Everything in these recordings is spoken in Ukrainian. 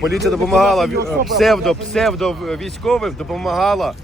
Поліція допомагала е, псевдо, псевдо військовим допомагала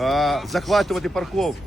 е, захватувати парковку.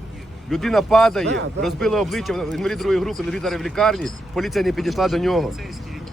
Людина падає, розбила обличчя, інвалід другої групи лежить зараз в лікарні. Поліція не підійшла до нього.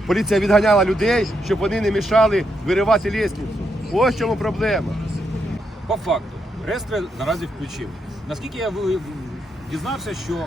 Поліція відганяла людей, щоб вони не мішали виривати лісницю. Ось чому проблема. По факту, реєстри наразі включив. Наскільки я дізнався, що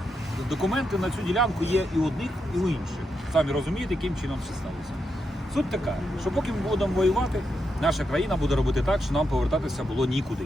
документи на цю ділянку є і у одних, і у інших. Самі розумієте, яким чином все сталося. Суть така, що поки ми будемо воювати, наша країна буде робити так, що нам повертатися було нікуди.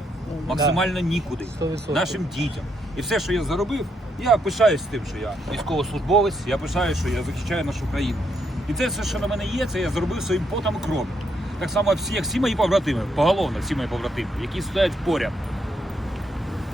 Максимально нікуди. 100%. Нашим дітям. І все, що я заробив, я пишаюсь тим, що я військовослужбовець, я пишаюсь, що я захищаю нашу країну. І це все, що на мене є, це я зробив своїм потом і кров'ю. Так само, всі, як всі мої побратими, поголовно всі мої побратими, які стоять поряд.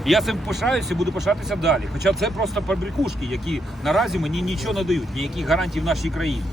І я цим пишаюся і буду пишатися далі. Хоча це просто побрікушки, які наразі мені нічого не дають, ніяких гарантій в нашій країні.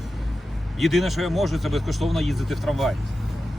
Єдине, що я можу, це безкоштовно їздити в трамваї.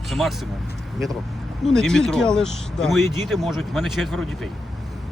Це максимум. Метро. Ну не І тільки, метро. але ж да. І мої діти можуть, в мене четверо дітей.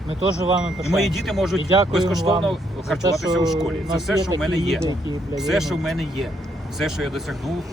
Ми теж вами. І мої діти можуть безкоштовно харчуватися у школі. Це все, що в мене є. люди, Все, що в мене є. Все, що я досягнув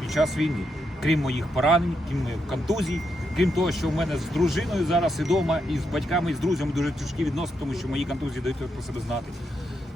під час війни. Крім моїх поранень, крім моїх контузій, крім того, що в мене з дружиною зараз і вдома, і з батьками, і з друзями дуже тяжкі відносини, тому що мої контузії дають про себе знати.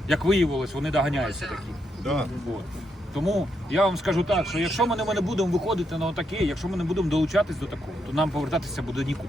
Як виявилось, вони доганяються такі. Да. От. Тому я вам скажу так, що якщо ми не, ми не будемо виходити на таке, якщо ми не будемо долучатись до такого, то нам повертатися буде нікуди.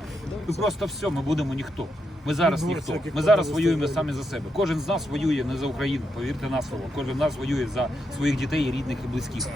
І просто все, ми будемо ніхто. Ми зараз ніхто. Ми зараз воюємо самі за себе. Кожен з нас воює не за Україну, повірте на слово. Кожен з нас воює за своїх дітей, рідних і близьких.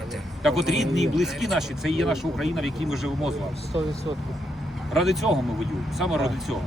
Так от рідні і близькі наші це і є наша Україна, в якій ми живемо з вами. 100%. Ради цього ми воюємо, саме ради цього.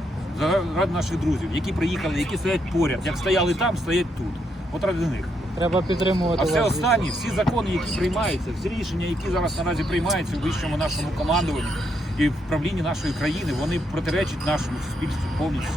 Ради наших друзів, які приїхали, які стоять поряд. Як стояли там, стоять тут. От ради них. Треба підтримувати А все останні, всі закони, які приймаються, всі рішення, які зараз наразі приймаються в вищому нашому командуванні і в правлінні нашої країни, вони протиречать нашому суспільству повністю.